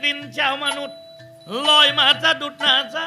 กลิ่นชาวมนุษย์ ลอยมาสะดุดหน้าซา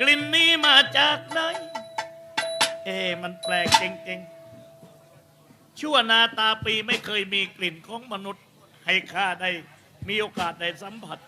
กลิ่นนี้มาจากไหนเอ๊มันแปลกจริงๆ ชั่วนาตาปีไม่เคยมีกลิ่นของมนุษย์ ให้ข้าได้มีโอกาสได้สัมผัส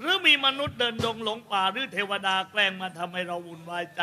หรือมีมนุษย์เดินดงหลงป่าหรือเทวดาแกล้งมาทำให้เราวุ่นวายใจ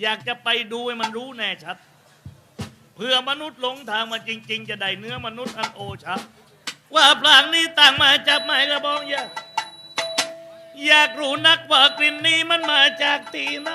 อยากจะไปดูให้มันรู้แน่ชัดเพื่อมนุษย์หลงทางมาจริง ๆ จะได้เนื้อมนุษย์อันโอชะ ว่าพลางนี้ต่างมาจับไม้กระบองยาอยากรู้นักว่ากลิ่นนี้มันมาจากที่ไหน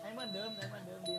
ให้มันเดิมให้มันเดิมดี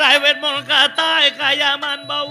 รายเวทมนต์กาใต้กายามันเบา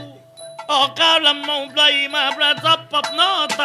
ออกก้าวลำมงไพลมาประทับปับนอไต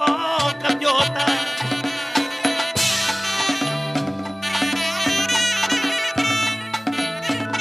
ออกกับโยตา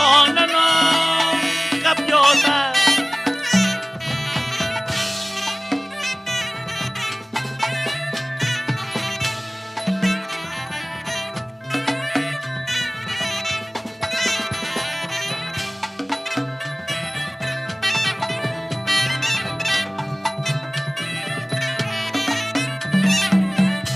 อ่อนนะน้อ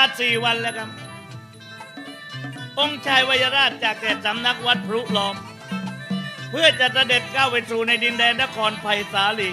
าสี่วันแล้วครับ องค์ชายวยราชจากแก่สำนักวัดพรุลอม เพื่อจะเสด็จก้าวไปสู่ในดินแดนนครไผ่สาลี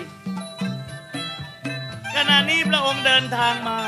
ขณะนี้พระองค์เดินทางมา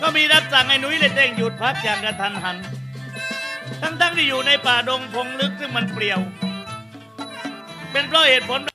ก็มีรับสั่งให้หนุ้ยเลยเต้งหยุดพักอย่างกระทันหัน ทั้งๆที่อยู่ในป่าดงพงลึกซึ่งมันเปลี่ยว เป็นเพราะเหตุผลใด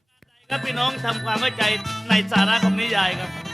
ครับพี่น้องทำความเข้าใจในสาระของนิยายครับ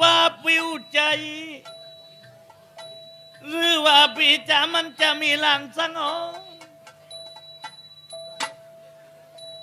ว่าวิวใจ หรือว่าปีจะมันจะมีลางสังอ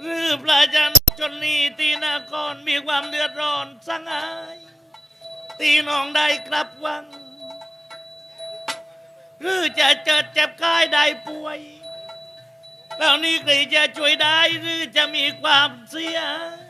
หรือปลาจันจนนี้ตีนากรมีความเดือดร้อนสังหายตีน้องได้กลับวัง หรือจะเจอเจ็บกายได้ป่วยแล้วนี่ใครจะช่วยได้หรือจะมีความเสียย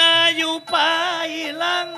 นาอยู่ปลายลัง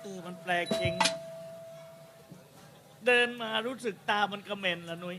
เออมันแปลกจริง เดินมารู้สึกตามันกระเม็นละนุ้ย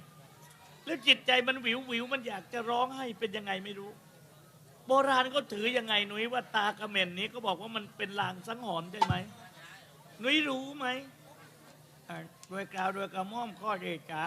แล้วจิตใจมันวิววิวมันอยากจะร้องให้เป็นยังไงไม่รู้ โบราณก็ถือยังไงนุ้ยว่าตากระเม็นนี้ก็บอกว่ามันเป็นลางสังหรณ์ใช่ไหมนุ้ยรู้ไหมอ่าด้วยกล่าวด้วยกระม่อมข้อเดชะ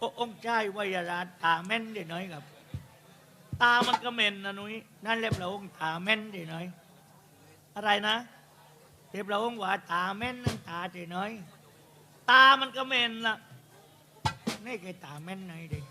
พระองค์ชายวยราชตาแม่นได้น้อยครับ ตามันก็เม่นนะนุ้ยนั่นเรียกพระองค์ตาแม่นด้น้อย อะไรนะเทพระองค์ว่าตาแม่นนั่นตาด้น้อย ตามันก็เม่นละนี่แค่ตาแม่นไหนด็ก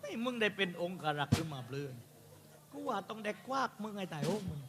ไม่มึงได้เป็นองค์กรักขึ้นมาเปลือนกูว่าต้องเด็กกวากมึงไอ้ตายโอ้มึง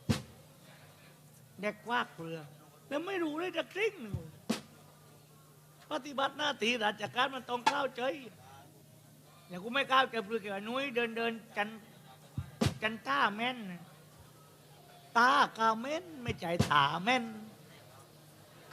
เด็กกวากเปลือแล้วไม่รู้เลยจะกลิ้งปฏิบัติหน้าที่ราชการมันต้องเข้าใจ อย่างกูไม่เข้าใจเปลือกกับนุ้ยเดินเดินกันกันท่าแม่น ตากาแม่นไม่ใจตาแม่น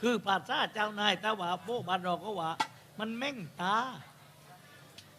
คือภาษาเจ้านายตาว่าโบบ้านเราก็ว่า มันแม่งตา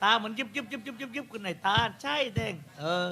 ตาเหมันยิบยิบยิบยิบยิบยิบขึ้นในตา ใช่เด้งเออ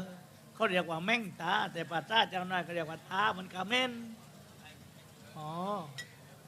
เขาเรียกว่าแม่งตา แต่ภาษาเจ้านายเขาเรียกว่าตาเหมันกาแม่นอ๋อ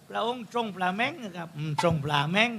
พระองค์ทรงปลาแมงนะครับทรงปลาแมง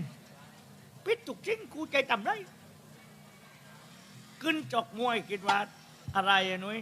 พิษทุกชิ้นกูใจต่ำได้ ขึ้นจอกมวยคิดว่าอะไรอะนุ้ย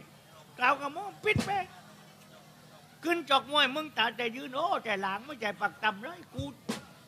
กล่าวกับมองพิษไปขึ้นจอกมวยมึงตาใจยืนโอ้ใจหลังไม่ใจปักต่ำเลยกู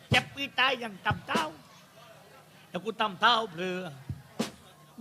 เจ็บปีตายอย่างต่ำเท้าแล้วกูต่ำเท้าเพลือ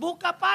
บุกกลับไป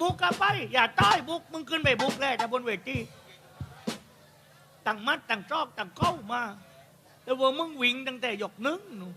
บุกกลับไป อย่าตายบุกมึงขึ้นไปบุกแล้วจากบนเวทีตั้งมัดตั้งซอกตั้งเข้ามาแต่ว่ามึงวิ่งตั้งแต่หยกนึงหนู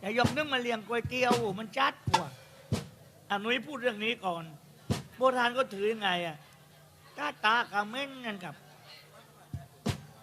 แต่หยกนึงมาเลี้ยงก๋วยเตี๋ยวมันจัดกว่า อันนุ้ยพูดเรื่องนี้ก่อน โบราณก็ถือยังไงอะตาตากระเม้นนั่นกับ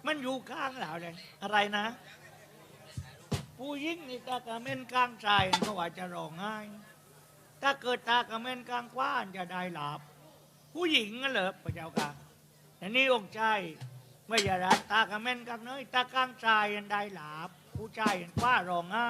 มันอยู่ข้างเราเลยอะไรนะ ผู้หญิงนี่ตากระเม้นกลางใจเขาว่าจะร้องไห้ถ้าเกิดตากระเม้นกลางกว้านจะได้หลับ ผู้หญิงนั่นเหรอพระเจ้าค่ะแต่นี่องค์ชายไม่อย่ารักตากระเม้นกลางเนยตากลางชายยันได้หลับ ผู้ชายยันกว้าร้องไห้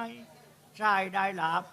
ชายได้หลับ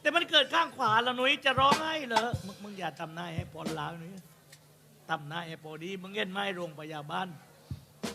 แต่มันเกิดข้างขวาแล้วนุ่ยจะร้องไห้เหรอมึงมึงอย่าทำหน้าให้ปนล้างหนุ่ยทำหน้าให้พอดี มึงเห็นไหมโรงพยาบาล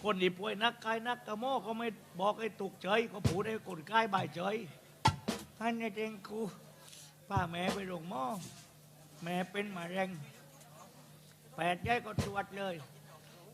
คนที่ป่วยนักกายนักกระโมเขาไม่บอกให้ตุกเฉยเขาผูดให้คนกายบ่ายเฉยท่านเนี่ยเจงกูป้าแม่ไปโรงหม้อแม่เป็นมะเร็งแปดยายก็ตรวจเลย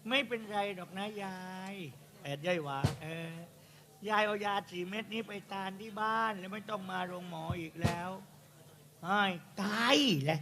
ไม่เป็นไรดอกนะยายแปดยายว่าเออ ยายเอายาสี่เม็ดนี้ไปทานที่บ้าน แล้วไม่ต้องมาโรงหมออีกแล้วไอ้ตายแหละ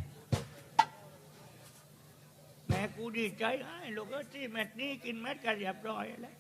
แม่กูดีใจไอ้ลูกเอ้ยที่เม็ดนี้กินเม็ดกันเรียบร้อยแล้ว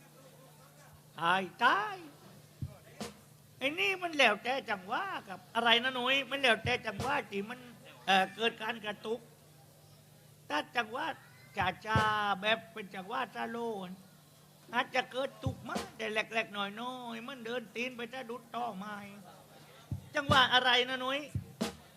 ตายตายไอ้นี่มันแล้วแต่จังหวะกับอะไรนะหนุ่ยมันแล้วแต่จังหวะที่มันเอ่อเกิดการกระตุกถ้าจังหวะจ่าจ่าแบบเป็นจังหวะซาโลน อาจจะเกิดตุกมาแต่แหลกๆหน่อยๆมันเดินตีนไปจะดุดต่อไม้จังหวะอะไรนะนุ่ย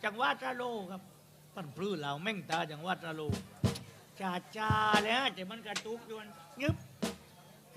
จังหวะซาโลครับปันพลื้อเหล่าแม่งตาจังหวะซาโลจ่าจ่าแล้วแต่มันกระตุกอยู่มันยึบ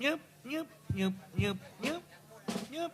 ยึบยึบยึบยึบยึบยึบ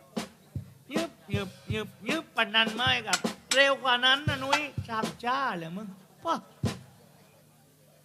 ยึบยึบยึบยึบปันนันไม่กับเร็วกว่านั้นนะนุ้ยสามจ้าเลยมึงป้า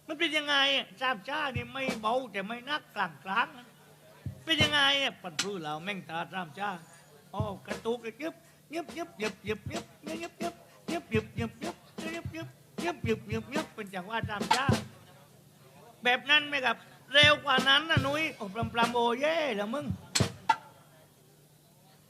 มันเป็นยังไงอะสามจ้านี่ไม่เบาแต่ไม่นักกลางกลางนะ เป็นยังไงอะปันพื้เราแม่งตาสามจ้าอ๋อกระตุกเลยยึบยึบยึบยึบยึบยึบยึบยึบยึบยึบยึบยึบยึบยึบยึบยึบยึบยึบเป็นจังหวะสามจ้าแบบนั้นไหมครับ เร็วกว่านั้นนะนุ้ยโอ้ปลำปลำโอเย่เหรอมึง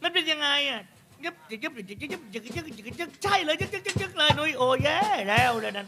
มันเป็นยังไงอะยึบยึบยึบยึบยึบยึบยึบยึบยึบยึบใช่เลยยึบยึบยึบยึบเลยนุ้ยโอเย่แล้วเลยนั้น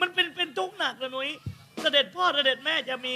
มันเป็นเป็นทุกข์หนักเลยนุ้ยเสด็จพ่อเสด็จแม่จะมี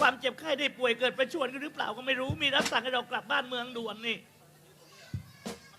ความเจ็บไข้ได้ป่วยเกิดประชวรกันหรือเปล่าก็ไม่รู้มีรับสั่งให้เรากลับบ้านเมืองด่วนนี่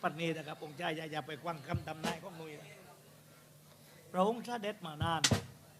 ปัจนี้นะครับ องค์ชายอย่าอย่าไปควังคำทำนายของนุยนะพระองค์เด็จมานาน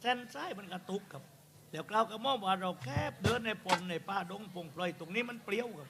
แซนซ้มันกระตุกครับเดี๋ยวกล่าวกับมอว่าเราแคบเดินในปนในป่าดงพงปล่อยตรงนี้มันเปรี้ยวครับ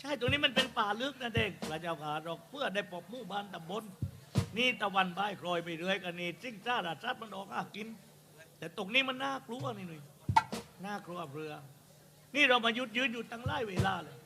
ใช่ตรงนี้มันเป็นป่าลึกนะเด็กพระเจ้าค่ะเราเพื่อได้ปอบหมู่บ้านตำบลนี่ตะวันบ่ายคลอยไปเรื่อยกันนี่ซิ่งซ่าดาดซัดมันออกอากิน แต่ตรงนี้มันน่ากลัวนี่หนุ่ย น่ากลัวเรือ นี่เรามายุดยืนอยู่ตั้งไล่เวลาเลย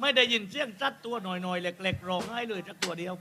ไม่ได้ยินเสียงซัดตัวหน่อยๆเล็กๆร้องไห้เลยสักตัวเดียว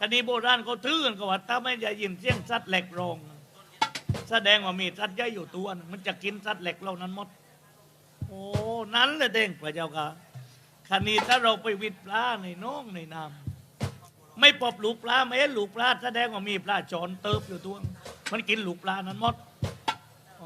คดีโบราณเขาถือกันก็ว่าถ้าไม่ได้ยินเสียงซัดเหล็กร้องแสดงว่ามีสัตว์ใหญ่อยู่ตัวมันจะกินสัตว์เหล็กเหล่านั้นหมด โอ้นั้นแหละเด้งพระเจ้าค่ะคันนี้ถ้าเราไปวิดปลาในน้องในน้ำไม่ปอบหลูกปลาไม่เห็นลูกปลาแสดงว่ามีปลาจอนเติบอยู่ตัวมันกินหลูกปลานั้นหมด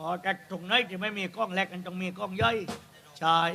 อ๋อแต่ตรงไหนที่ไม่มีกล้องเล็กมันต้องมีกล้องย่อยชาย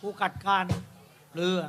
ผู้ขัดคานเรือ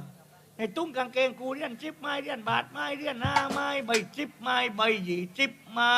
ในตุ้งกางเกงกูเรียนจิบไม้เรียนบาทไม้เรียนหน้าไม้ใบจิบไม้ใบหยีจิบไม้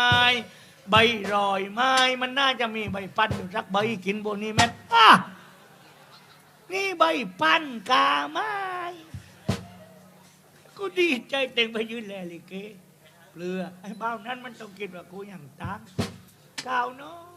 ใบรอยไม้มันน่าจะมีใบปันอยู่สักใบกินบนนี้แม่อะนี่ใบปันกาไม้กูดีใจเต็งไปยืนแลลิเกเปลือไอ้บ้านั้นมันต้องกินว่ากูอย่างตังก้าวน้อย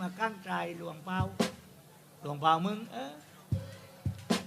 มากั้งใจหลวงเปาหลวงเปามึง เออ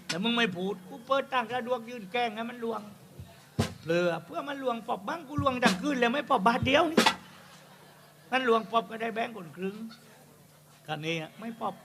แต่มึงไม่พูดกูเปิดตั้งกระดวกยืนแกล้งให้มันลวงเปลือเพื่อมันลวงปอบบ้างกูลวงดังคืนเลยไม่ปอบบาทเดียวนี่นั่นหลวงปอบก็ได้แบงก์คนครึ่งกันนี้ไม่ปอบ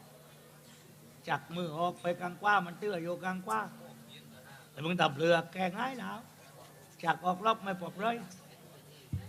จักมือออกไปกลางกว้ามันเตื้อโยกลางกว้าแต่มึงตับเรือแกง่ายแล้วจักออกรอบไม่ปอบเลย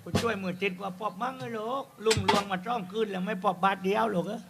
กูช่วยมือจิตว่าปอบมั่งเลยลูกลุงลวงมาจ้องคืนแล้วไม่ปอบบาทเดียวหรอกเออ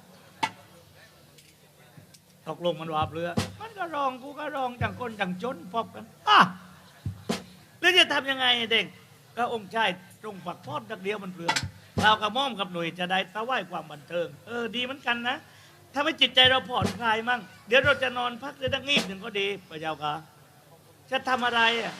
ตกลงมันวาบเรือ มันก็รองกูก็รองจังคนจังจนปอบกันอะแล้วจะทำยังไงเด็กก็องค์ชายตรงฝักพอดดักเดียวมันเปลืองเรากับม่อมกับหนุ่ยจะได้ตะไหว้ความบันเทิง เออดีเหมือนกันนะถ้าไม่จิตใจเราผ่อนคลายมั่ง เดี๋ยวเราจะนอนพักได้ดังงีบหนึ่งก็ดีพระเจ้าค่ะจะทำอะไรอะ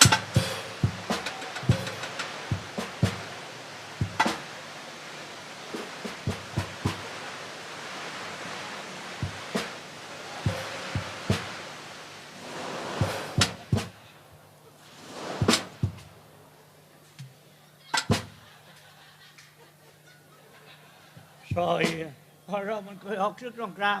เคยออกชื่อตรงกลาง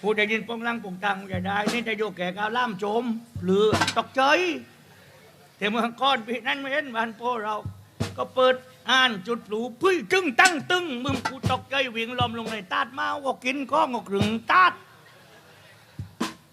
ผู้ได้ยินปงลังปงตังจะได้ นี่จะโยกแก่กาล่ามโจมหรือตกใจแต่เมื่อก้อนปีนั้นไม่เห็นบ้านโพเรา ก็เปิดอ่านจุดหรูพึ่ยจึงตั้งตึงมึงกูตกใจวิ่งลอมลงในตาดเมาก็กินข้องก็กรึงตาด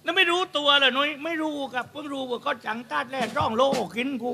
แล้วไม่รู้ตัวเลยนุ้ยไม่รู้กับเพิ่งรู้ว่าก็จังตาดแรกร่องโลกกินกู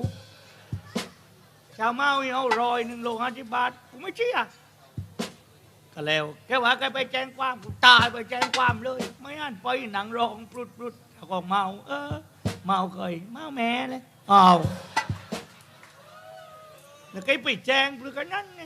ชาวเมาเอารอยหนึ่งโลห้าสิบบาทกูไม่เชื่อ ก็แล้วแค่ว่าแกไปแจ้งความกูตายไปแจ้งความเลย ไม่อ่านไปหนังร้องปลุดปลุดแล้วก็เมา เออ เมาเคยเมาแม่เลยอ้าวแล้วแกไปแจ้งหรือกันนั่นไง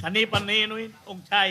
คันนี้ปันนี้นุ้ยองค์ชัย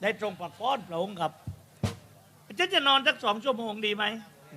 ได้ตรงปัดฟ้อนพระองค์ครับจะจะนอนสักสองชั่วโมงดีไหม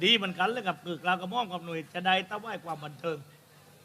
ดีเหมือนกันเลยกับปึกเรากระม่อมกับหน่วยจะได้ตะไหว้ความบันเทิง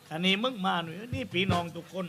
คันนี้มึงมาหน่ยนี่พี่น้องทุกคน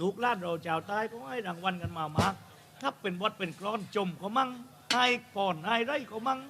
ลูกลานเราชาวใต้ก็ให้รางวัลกันมามาก ถ้าเป็นวัดเป็นกรอนจมเขามั่งให้ป่อนให้ไรเขามั่ง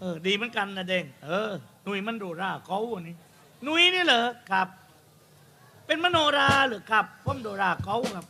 เออดีเหมือนกันนะเด้งเออหนุ่ยมันโดราเขาอันนี้หนุ่ยนี่เหรอครับ เป็นมโนราเหรือครับพ่อมโดราเขาครับ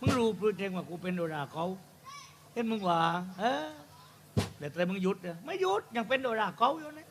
มึงรู้พฤติเองว่ากูเป็นโดราเขาเห็นมึงว่าเออเดี๋ยแต่มึงหยุดเนี่ยไม่หยุดยังเป็นโดราเขาอยู่นะ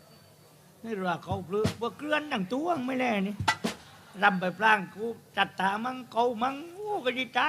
นี่ราเขาเปลือกว่าเกลื่อนดังตัวงไม่แน่นี่รำไปพลางกูจัดตามังเขามังโอ้ก็ดีใจ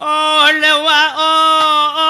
โอ้เล้วะโอ้โอ้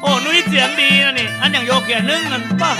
โอ้นุ้ยเสียงดีนะนี่อันอย่างโยเกียร์นึ่งนั่นป่ะ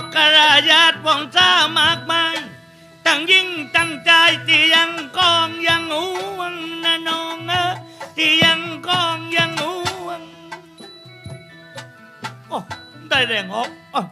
กกราญาติวงซ่ามากมาย ตั้งยิ่งตั้งใจที่ยังกองยังห่วงนะน้องเออที่ยังกองยังห่วงโอ้ได้แรงออกอ๋อ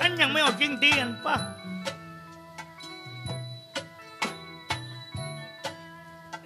อันยังไม่ออกจริงทีอันป่ะ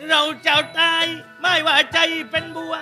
เราเจ้าตายไม่ว่าใจเป็นบัว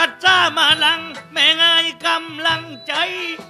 อัตรามาลัง แม่ไงายกำลังใจ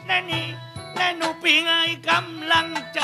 แน่นี่แน่หนูปีไงายกำลังใจ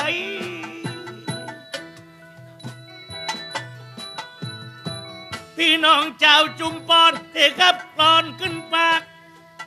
พี่น้องเจ้าจุมปอนเอกับกรอนขึ้นปาก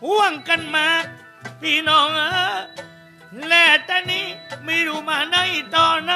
ห่วงกันมาก พี่น้องเออแลแต่นี้ไม่รู้มาไหนต่อไหน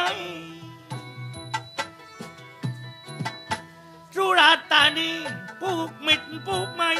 สุราษฎร์ธานีปลูกมิดปลูกไม้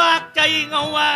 ควักใจเงาไว้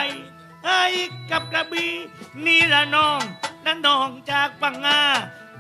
ให้กับกระบี่นี่ละน้องนั่นน้องจากปังงา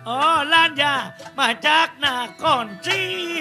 อ๋อลานยามาจากนาก่อนสี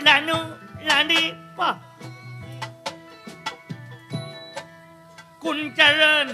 ลานุลานีป่ะคุณเจริญ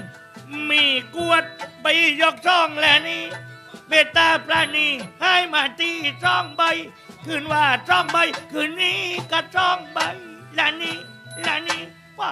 มีกวดใบยกช่องแลนี่เมตตาปราณีให้มาตีช่องใบคืนว่าช่องใบคืนนี้ก็ช่องใบลานี้ลานี้ว่า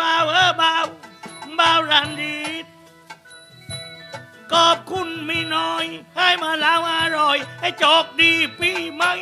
บ่าวเออบ่าวบ่าวรันดีขอบคุณมีน้อย ให้มาแล้วอร่อย ให้โจกดีปีใหม่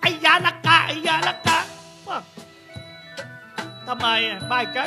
ไอ้ยาละกะไอ้ยาละกะว่าทำไมอะบายใจ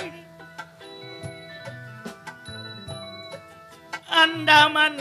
อันดามัน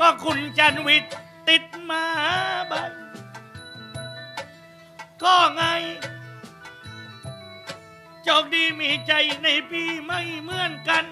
ก็คุณจันวิทย์ติดมาใบก็ไง โชคดีมีใจในปีไม่เหมือนกัน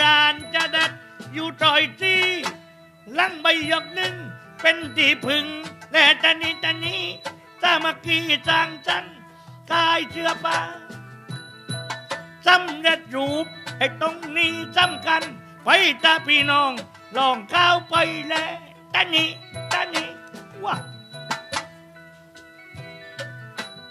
ลานจะดัดอยู่ตอยทีลังใบหยกหนึ่งเป็นที่พึง และตอนนี้ตอนนี้สามัคคีสร้างสรรค์กายเชื่อปาสำเร็จรูปไอ้ตรงนี้สำคัญไปตาพี่น้องลองข้าวไปแล้วตานี้ตานี้ว่า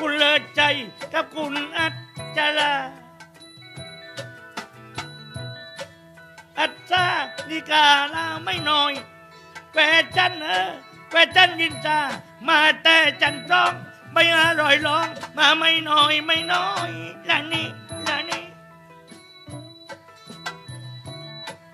คุณเลิศใจกับคุณอัจจาราอัจจานิกาลาไม่น้อยแฟจันเออแฟจันยินจามาแต่จันจ้องไม่อร่อยร้อง มาไม่น้อยไม่น้อยลานี่ลานี่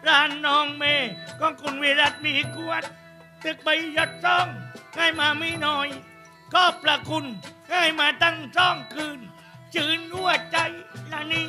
ร้านน้องเมย์ของคุณวิรัตมีกวดตึกใบยดซ่องให้มาไม่น้อย ก็ประคุณ ให้มาตั้งซ่องคืน จืนหัวใจละนี่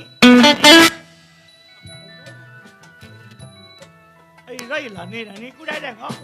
ไอ้ไรล่ะนี่นะนี่กูได้แดงออก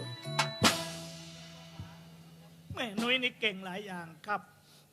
แม่นุ้ยนี่เก่งหลายอย่างครับ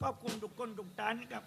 ขอบคุณทุกคนทุกท่านครับ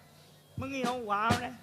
มึงเหี่ยวหวาวนะ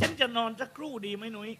ฉันจะนอนสักครู่ดีไหมหนุ่ย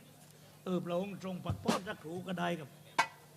เออพระองค์ทรงปัดป้อนสักครู่ก็ได้ครับ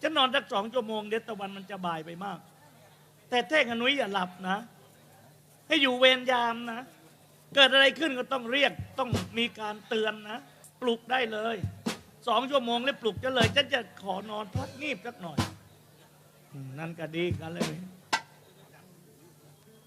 จะนอนสักสองชั่วโมงเดี๋ยวตะวันมันจะบ่ายไปมาก แต่แท่งหนุ่ยอย่าหลับนะ ให้อยู่เวรยามนะ เกิดอะไรขึ้นก็ต้องเรียกต้องมีการเตือนนะ ปลุกได้เลยสองชั่วโมงแล้วปลุกจะเลยฉันจะขอนอนพักงีบสักหน่อย นั่นก็ดีกันเลย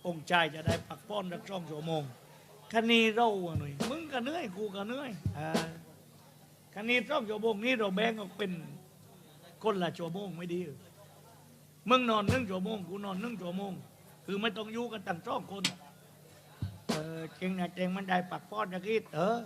องค์ชายจะได้ปักป้อนสักสองชั่วโมงคันนี้เราหน่อยมึงก็เหนื่อยกูก็เหนื่อยคันนี้ต้องชั่วโมงนี้เราแบ่งออกเป็นคนละชั่วโมงไม่ดีมึงนอนหนึ่งชั่วโมงกูนอนหนึ่งชั่วโมง คือไม่ต้องอยู่กันตั้งสองคน เออเจงนะเจงมันได้ปักป้อนตะกี้เออ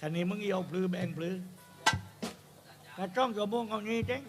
คันนี้มึงเอาพลือแบ่งพลือถ้าจ้องชั่วโมงเอานี้เจง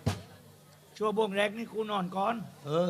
ชั่วโมงแรกนี่กูนอนก่อน เออ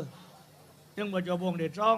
จึงว่าชั่วโมงเด็ดจ้อง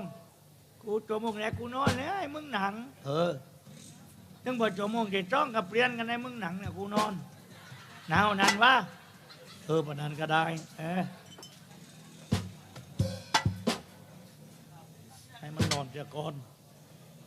กูชั่วโมงแรกกูนอนเลยไอ้มึงหนัง เออถึงบอกชั่วโมงที่จ้องกับเปลี่ยนกันไอ้มึงหนังเนี่ยกูนอนหนาวนั้นวะเออประนันก็ได้ เออ เสียก่อน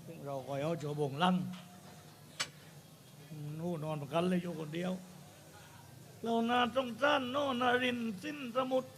ซึ่งเราคอยเอาชั่วโมงลังนู่นนอนประกันเลยอยู่คนเดียว เรานาตรงสั้นโน่นนารินสิ้นสมุทร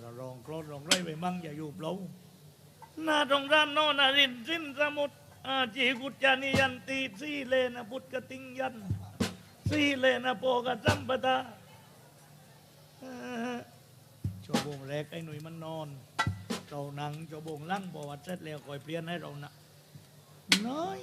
เราลองโกรธลองไรไปมั่งอย่าอยู่เปล่านาตรงด้านโนนนารินสิ้นสมุทรอาจีกุจานิยันตีสีเลนะพุทธกติงยันสีเลนะโปกสัมปทาชั่วโมงแรกไอ้หนุ่ยมันนอน เรานั่งชั่วโมงลั่งบอกว่าเสร็จแล้วคอยเปลี่ยนให้เรานะน้อย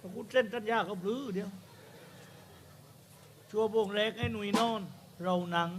พระคุณเส้นตัญญาเขาบลือเดียว ชั่วโมงแรกไอ้หนุ่ยนอน เรานัง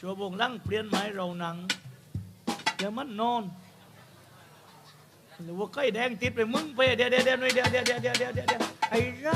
ชั่วโมงลั่งเปลี่ยนไหมเรานังเดี๋ยวมันนอนหรือว่าไก่แดงติดไปมึงไปเดี๋ยวเดี๋ยวเดี๋ยวเดี๋ยวเดี๋ยวเดี๋ยวเดี๋ยวเดี๋ยวเดี๋ยวเดี๋ยวไอ้ไร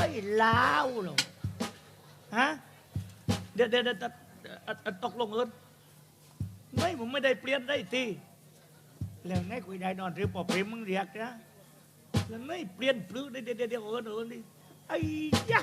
ลาวเหรอฮะเดี๋ยวเดี๋ยวเดี๋ยวตกลงเอิน ไม่ผมไม่ได้เปลี่ยนได้ทีแล้วไงคุยได้นอนหรือปอเพมึงเรียกนะแล้วไม่เปลี่ยนปลื้อเดียวเดี๋ยวเดี๋ยวเอินเอินดิไอ้ยะ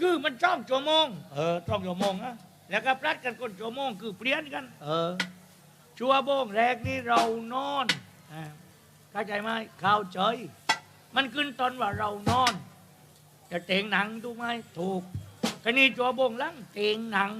คือมันจ้องชั่วโมงเออจ้องชั่วโมงอะแล้วก็พลัดกันคนชั่วโมงคือเปลี่ยนกัน เออ ชัวโบงแรกนี่เรานอนเข้าใจไหมข้าใจมันขึ้นตอนว่าเรานอน จะเตียงหนังถูกไหมถูกคันนี้ชัวโบงลังเตียงหนัง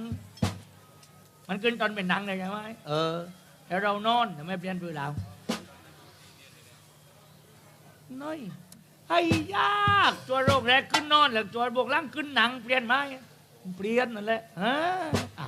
มันขึ้นตอนเป็นหนังเลยใช่ไหมเออแล้วเรานอนทำไมเปลี่ยนปืนเราน้อยให้ยากตัวโรคแรกขึ้นนอนแล้วตัวโบกหลังขึ้นหนังเปลี่ยนไหมเปลี่ยนนั่นแหละฮะอะ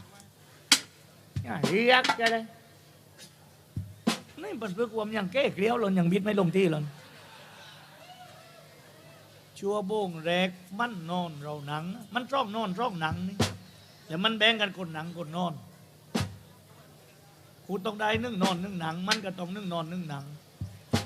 อย่าเรียกจะได้นี่มันเพื่อความยังแก้เกลียวหล่นยังบิดไม่ลงที่หล่นชัวโบงแรกมันนอนเราหนัง มันร่องนอนร่องหนังนี่แล้วมันแบ่งกันคนหนังคนนอน กูต้องได้นึ่งนอนนึ่งหนัง มันก็ต้องนึ่งนอนนึ่งหนัง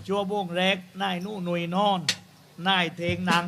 ชัวโบงแรกนายนู่นหนุยนอนนายเทงหนัง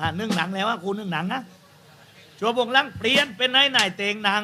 อ่านึ่งหนังแล้วว่ากูนึ่งหนังนะชัวโบงลังเปลี่ยนเป็นนายนายเทงหนัง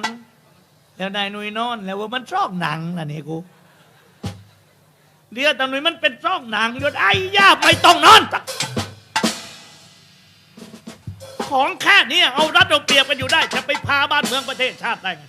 แล้วนายหนุยนอนแล้วว่ามันชอบหนังล่ะนี่กูเดี๋ยวตอนนี้มันเป็นช่องหนังยศไอ้ย่าไปต้องนอน ของแค่นี้เอารัดเอาเปรียบกันอยู่ได้ จะไปพาบ้านเมืองประเทศชาติได้ไง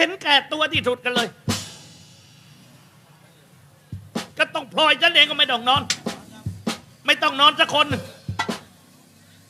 เห็นแก่ตัวที่สุดกันเลย ก็ต้องพลอยฉันเองก็ไม่ต้องนอน ไม่ต้องนอนสักคนหนึ่ง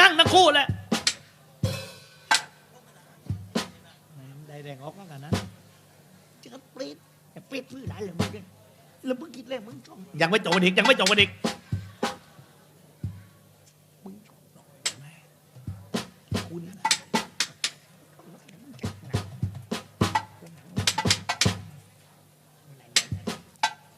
นั่งทั้งคู่แหละได้แดงออกแล้วกันนะจะปรีดจะปรีดพื้นได้เลยมึงเนี่ยแล้วมึงคิดเลยมึงจ้องยังไม่จบกันอีกยังไม่จบกันอีก